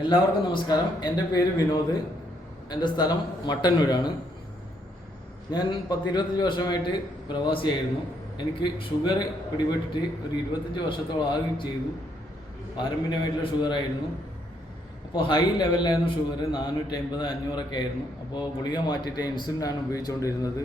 എല്ലാവർക്കും നമസ്കാരം. എന്റെ പേര് വിനോദ്. എന്റെ സ്ഥലം മട്ടന്നൂരാണ്. ഞാൻ പത്തിരുപത്തഞ്ച് വർഷമായിട്ട് പ്രവാസിയായിരുന്നു. എനിക്ക് ഷുഗർ പിടിപെട്ടിട്ട് ഒരു ഇരുപത്തഞ്ച് വർഷത്തോളം ആകുകയും ചെയ്തു. പാരമ്പര്യമായിട്ടുള്ള ഷുഗറായിരുന്നു. അപ്പോൾ ഹൈ ലെവലിലായിരുന്നു ഷുഗർ. നാനൂറ്റി അമ്പത് അഞ്ഞൂറൊക്കെ ആയിരുന്നു. അപ്പോൾ ഗുളിക മാറ്റിയിട്ട് ഇൻസുലിനാണ് ഉപയോഗിച്ചുകൊണ്ടിരുന്നത്.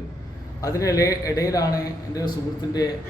അതിനിടയിൽ ഇടയിലാണ് എന്റെ സുഹൃത്തിന്റെ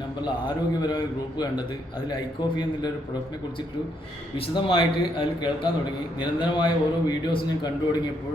നമ്പറിൽ ആരോഗ്യപരമായ ഗ്രൂപ്പ് കണ്ടത്. അതിൽ ഐക്കോഫി എന്നുള്ളൊരു പ്രൊഡക്റ്റിനെ കുറിച്ചിട്ട് വിശദമായിട്ട് അതിൽ കേൾക്കാൻ തുടങ്ങി. നിരന്തരമായ ഓരോ വീഡിയോസ് ഞാൻ കണ്ടു തുടങ്ങിയപ്പോൾ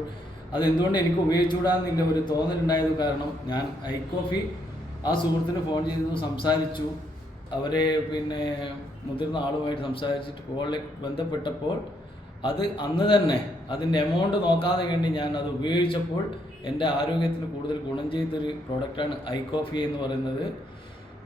അതെന്തുകൊണ്ട് എനിക്ക് ഉപയോഗിച്ചുകൂടാന്നില്ല ഒരു തോന്നലുണ്ടായത് കാരണം ഞാൻ ഐക്കോഫി ആ സുഹൃത്തിന് ഫോൺ ചെയ്തു സംസാരിച്ചു. അവരെ പിന്നെ മുതിർന്ന ആളുമായിട്ട് സംസാരിച്ചിട്ട് കോളിൽ ബന്ധപ്പെട്ടപ്പോൾ അത് അന്ന് തന്നെ അതിന്റെ എമൗണ്ട് നോക്കാതെ വേണ്ടി ഞാൻ അത് ഉപയോഗിച്ചപ്പോൾ എന്റെ ആരോഗ്യത്തിന് കൂടുതൽ ഗുണം ചെയ്തൊരു പ്രോഡക്റ്റാണ് ഐ കോഫി എന്ന് പറയുന്നത്.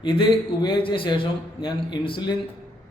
ഇത് ഉപയോഗിച്ച ശേഷം ഞാൻ ഇൻസുലിൻ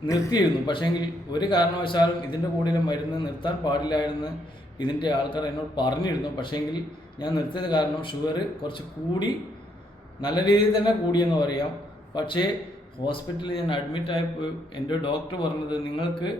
നിർത്തിയിരുന്നു. പക്ഷേങ്കിൽ ഒരു കാരണവശാലും ഇതിന്റെ കൂടെ മരുന്ന് നിർത്താൻ പാടില്ലായിരുന്നു ഇതിന്റെ ആൾക്കാർ എന്നോട് പറഞ്ഞിരുന്നു. പക്ഷേങ്കിൽ ഞാൻ നിർത്തിയത് കാരണം ഷുഗർ കുറച്ച് കൂടി നല്ല രീതിയിൽ തന്നെ കൂടിയെന്ന് പറയാം. പക്ഷേ ഹോസ്പിറ്റലിൽ ഞാൻ അഡ്മിറ്റ് ആയപ്പോൾ എന്റെ ഡോക്ടർ പറഞ്ഞത് നിങ്ങൾക്ക്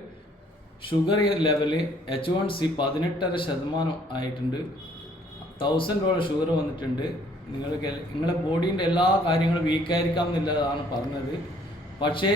sugar level H one C പതിനെട്ടര ശതമാനം ആയിട്ടുണ്ട്. തൗസൻഡ് ഡോളർ ഷുഗർ വന്നിട്ടുണ്ട്. നിങ്ങൾക്ക് നിങ്ങളുടെ ബോഡീന്റെ എല്ലാ കാര്യങ്ങളും വീക്കായിരിക്കാം എന്നുള്ളതാണ് പറഞ്ഞത്. പക്ഷേ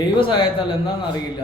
ദൈവസഹായത്താൽ എന്താണെന്ന് അറിയില്ല.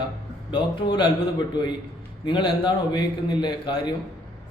ഡോക്ടർ പോലും അത്ഭുതപ്പെട്ടു പോയി നിങ്ങൾ എന്താണ് ഉപയോഗിക്കുന്നില്ല കാര്യം?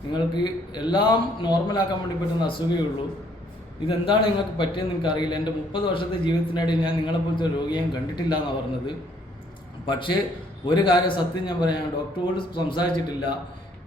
നിങ്ങൾക്ക് എല്ലാം നോർമലാക്കാൻ വേണ്ടി പറ്റുന്ന അസുഖമേ ഉള്ളൂ. ഇതെന്താണ് നിങ്ങൾക്ക് പറ്റിയെന്ന് എനിക്ക് അറിയില്ല എന്റെ മുപ്പത് വർഷത്തെ ജീവിതത്തിനിടയിൽ ഞാൻ നിങ്ങളെപ്പോലത്തെ രോഗിയെ കണ്ടിട്ടില്ല എന്നാണ് പറഞ്ഞത്. പക്ഷേ ഒരു കാര്യം സത്യം ഞാൻ പറയാം. ഡോക്ടറോട് സംസാരിച്ചിട്ടില്ല.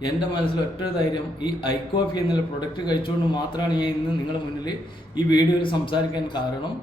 എന്റെ മനസ്സിൽ ഒറ്റ ധൈര്യം ഈ ഐ കോഫി എന്നുള്ള പ്രൊഡക്റ്റ് കഴിച്ചുകൊണ്ട് മാത്രമാണ് ഞാൻ ഇന്ന് നിങ്ങളുടെ മുന്നിൽ ഈ വീഡിയോയിൽ സംസാരിക്കാൻ കാരണം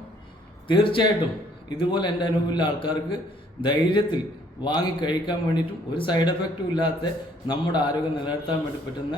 തീർച്ചയായിട്ടും ഇതുപോലെ എന്റെ അനുഭവമുള്ള ആൾക്കാർക്ക് ധൈര്യത്തിൽ വാങ്ങി കഴിക്കാൻ വേണ്ടിയിട്ടും ഒരു സൈഡ് എഫക്റ്റും ഇല്ലാത്ത നമ്മുടെ ആരോഗ്യം നിലനിർത്താൻ വേണ്ടി പറ്റുന്ന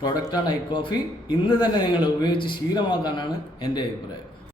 പ്രൊഡക്റ്റാണ് ഐ കോഫി ഇന്ന് തന്നെ നിങ്ങൾ ഉപയോഗിച്ച് ശീലമാക്കാനാണ് എന്റെ അഭിപ്രായം.